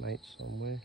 mate somewhere.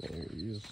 There he is.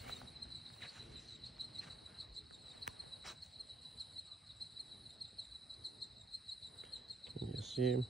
Can you see him?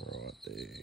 Right there.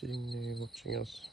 Sitting there watching us.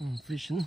I'm mm, fishing.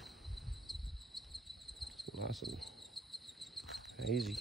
It's nice and easy.